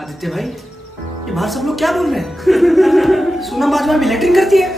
आदित्य भाई, ये बाहर सब लोग क्या बोल रहे हैं? सोनम बाजवा भी लेटरिन करती है।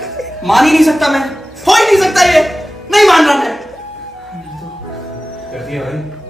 मान ही नहीं सकता मैं। हो ही नहीं सकता ये। नहीं मान रहा मैं। कर दिया भाई।